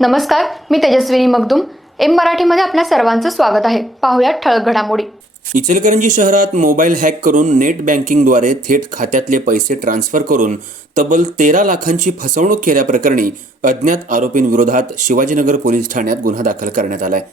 नमस्कार मी तेजस्विनी मगदुम. एम मराठीमध्ये आपल्या सर्वांचं स्वागत आहे. पाहुयात ठळक घडामोडी. इचलकरंजी शहरात मोबाईल हॅक करून नेट बँकिंगद्वारे थेट खात्यातले पैसे ट्रान्स्फर करून तब्बल तेरा लाखांची फसवणूक केल्याप्रकरणी अज्ञात आरोपींविरोधात शिवाजीनगर पोलीस ठाण्यात गुन्हा दाखल करण्यात आलाय.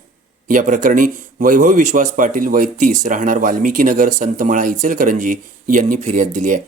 या प्रकरणी वैभव विश्वास पाटील वय तीस राहणार वाल्मिकीनगर संतमळा इचलकरंजी यांनी फिर्याद दिली आहे.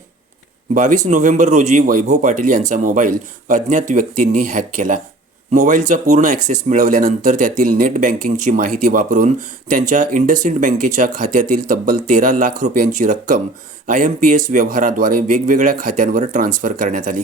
बावीस नोव्हेंबर रोजी वैभव पाटील यांचा मोबाईल अज्ञात व्यक्तींनी हॅक केला. मोबाईलचा पूर्ण ॲक्सेस मिळवल्यानंतर त्यातील नेट बँकिंगची माहिती वापरून त्यांच्या इंडसइंड बँकेच्या खात्यातील तब्बल तेरा लाख रुपयांची रक्कम आय एम पी एस व्यवहाराद्वारे वेगवेगळ्या खात्यांवर ट्रान्स्फर करण्यात आली.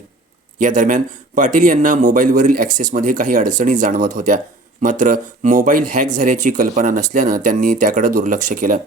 या दरम्यान पाटील यांना मोबाईलवरील ॲक्सेसमध्ये काही अडचणी जाणवत होत्या. मात्र मोबाईल हॅक झाल्याची कल्पना नसल्यानं त्यांनी त्याकडे दुर्लक्ष केलं.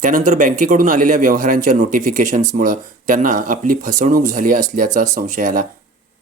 त्यानंतर बँकेकडून आलेल्या व्यवहारांच्या नोटिफिकेशन्समुळं त्यांना आपली फसवणूक झाली असल्याचा संशय आला.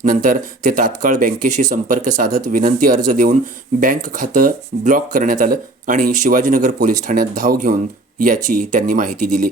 नंतर ते तात्काळ बँकेशी संपर्क साधत विनंती अर्ज देऊन बँक खातं ब्लॉक करण्यात आलं आणि शिवाजीनगर पोलीस ठाण्यात धाव घेऊन याची त्यांनी माहिती दिली.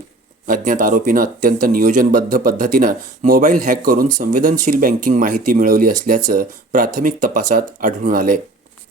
अज्ञात आरोपीनं अत्यंत नियोजनबद्ध पद्धतीनं मोबाईल हॅक करून संवेदनशील बँकिंग माहिती मिळवली असल्याचं प्राथमिक तपासात आढळून आले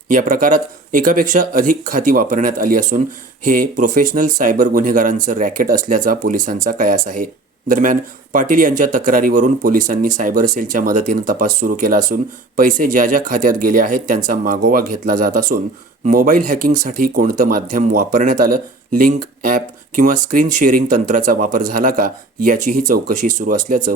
या प्रकारात एकापेक्षा अधिक खाती वापरण्यात आली असून हे प्रोफेशनल सायबर गुन्हेगारांचं रॅकेट असल्याचा पोलिसांचा कयास आहे. दरम्यान पाटील यांच्या तक्रारीवरून पोलिसांनी सायबर सेलच्या मदतीनं तपास सुरू केला असून पैसे ज्या ज्या खात्यात गेले आहेत त्यांचा मागोवा घेतला जात असून मोबाईल हॅकिंगसाठी कोणतं माध्यम वापरण्यात आलं लिंक ॲप किंवा स्क्रीन शेअरिंग तंत्राचा वापर झाला का याचीही चौकशी सुरू असल्याचं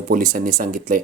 पोलिसांनी सांगितलंय.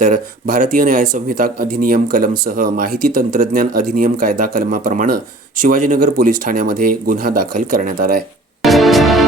तर भारतीय न्यायसंहिता अधिनियम कलमसह माहिती तंत्रज्ञान अधिनियम कायदा कलमाप्रमाणे शिवाजीनगर पोलीस ठाण्यामध्ये गुन्हा दाखल करण्यात आला आहे